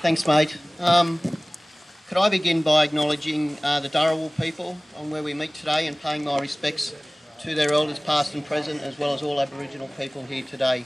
Thanks, mate. Um, could I begin by acknowledging uh, the Dharawal people on where we meet today and paying my respects to their elders past and present as well as all Aboriginal people here today.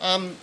Um,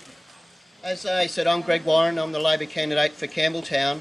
as I said, I'm Greg Warren, I'm the Labor candidate for Campbelltown,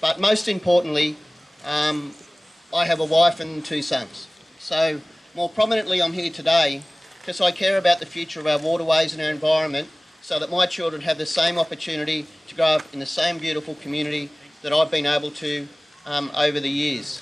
but most importantly, um, I have a wife and two sons. So more prominently I'm here today because I care about the future of our waterways and our environment so that my children have the same opportunity to grow up in the same beautiful community that I've been able to um, over the years.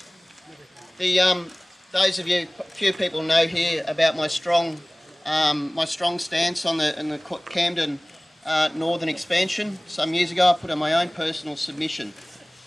The, um, those of you, few people know here about my strong, um, my strong stance on the, on the Camden uh, Northern expansion. Some years ago I put in my own personal submission.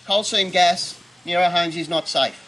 Coal seam gas near our homes is not safe.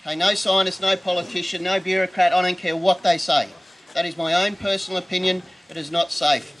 Okay, no scientist, no politician, no bureaucrat, I don't care what they say. That is my own personal opinion, it is not safe.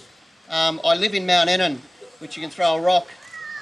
Um, I live in Mount Annan, which you can throw a rock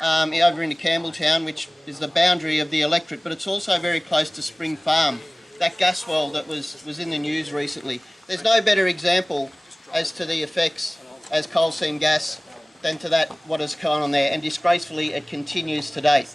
um, over into Campbelltown, which is the boundary of the electorate, but it's also very close to Spring Farm, that gas well that was, was in the news recently. There's no better example as to the effects as coal seam gas than to that what has gone on there, and disgracefully it continues to date.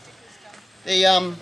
The, um,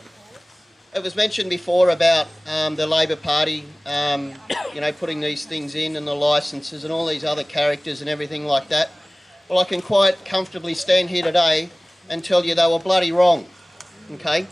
it was mentioned before about um, the Labor Party, um, you know, putting these things in and the licences and all these other characters and everything like that. Well, I can quite comfortably stand here today and tell you they were bloody wrong. Okay?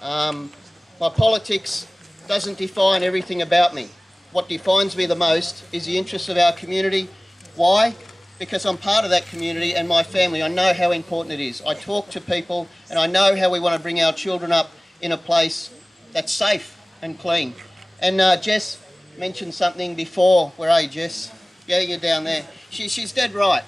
Um, my politics doesn't define everything about me. What defines me the most is the interests of our community. Why? Because I'm part of that community and my family. I know how important it is. I talk to people and I know how we want to bring our children up in a place that's safe and clean. And uh, Jess mentioned something before. Where are you, Jess? Yeah, you're down there. She, she's dead right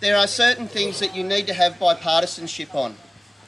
there are certain things that you need to have bipartisanship on.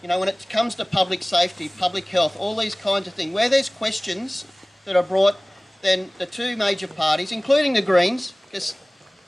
You know, when it comes to public safety, public health, all these kinds of things, where there's questions that are brought, then the two major parties, including the Greens, because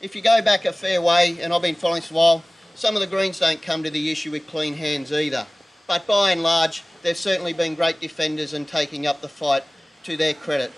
if you go back a fair way, and I've been following this for a while, some of the Greens don't come to the issue with clean hands either. But by and large, they've certainly been great defenders and taking up the fight to their credit.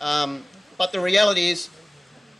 Um, but the reality is,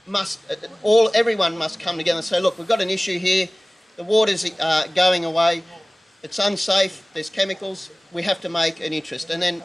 must all everyone must come together and say, look, we've got an issue here. The water's uh, going away. It's unsafe. There's chemicals. We have to make an interest. And then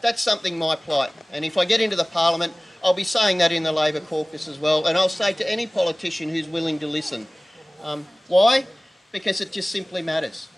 that's something my plight. And if I get into the parliament, I'll be saying that in the Labor caucus as well. And I'll say to any politician who's willing to listen. Um, why? Because it just simply matters.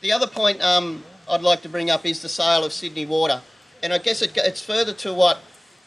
The other point um, I'd like to bring up is the sale of Sydney Water. And I guess it, it's further to what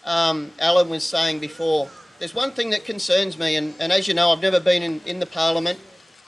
um, Alan was saying before there's one thing that concerns me, and, and as you know, I've never been in, in the Parliament,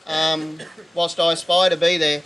um, whilst I aspire to be there.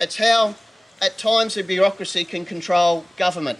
It's how, at times, the bureaucracy can control government.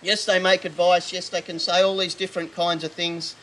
Yes, they make advice, yes, they can say all these different kinds of things,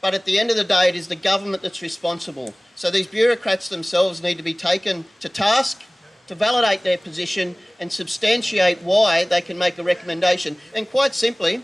but at the end of the day, it is the government that's responsible. So these bureaucrats themselves need to be taken to task to validate their position and substantiate why they can make a recommendation. And quite simply,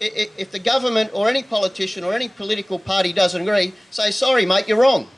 if the government or any politician or any political party doesn't agree, say, sorry, mate, you're wrong.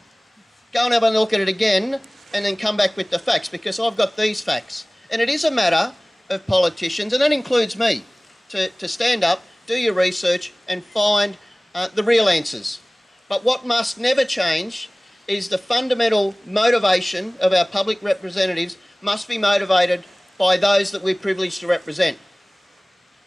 Go and have a look at it again and then come back with the facts because I've got these facts. And it is a matter of politicians, and that includes me, to, to stand up, do your research, and find uh, the real answers. But what must never change is the fundamental motivation of our public representatives must be motivated by those that we're privileged to represent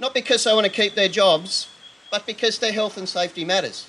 not because they want to keep their jobs, but because their health and safety matters.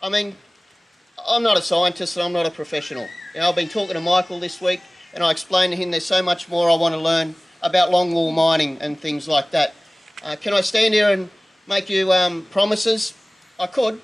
I mean, I'm not a scientist and I'm not a professional. You know, I've been talking to Michael this week and I explained to him there's so much more I want to learn about longwall mining and things like that. Uh, can I stand here and make you um, promises? I could,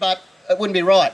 but it wouldn't be right.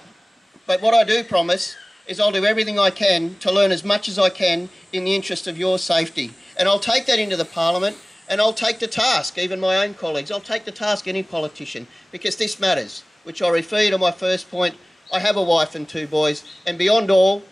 But what I do promise is I'll do everything I can to learn as much as I can in the interest of your safety. And I'll take that into the Parliament and I'll take to task, even my own colleagues, I'll take to task any politician because this matters, which I refer to my first point. I have a wife and two boys, and beyond all,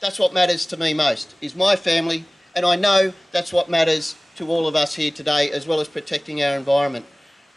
that's what matters to me most, is my family, and I know that's what matters to all of us here today, as well as protecting our environment.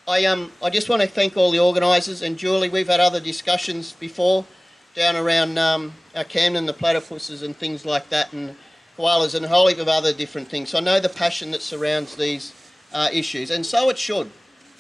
I, um, I just want to thank all the organisers, and Julie, we've had other discussions before down around um, our Camden, the platypuses and things like that, and koalas and a whole heap of other different things. So I know the passion that surrounds these uh, issues, and so it should.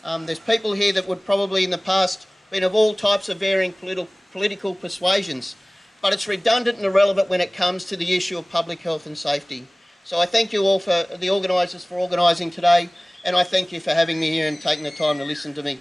Um, there's people here that would probably in the past been of all types of varying politi political persuasions, but it's redundant and irrelevant when it comes to the issue of public health and safety. So I thank you all for the organisers for organising today, and I thank you for having me here and taking the time to listen to me.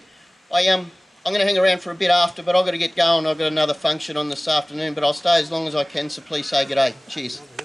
I um, I'm going to hang around for a bit after, but I've got to get going. I've got another function on this afternoon, but I'll stay as long as I can, so please say good day. Cheers.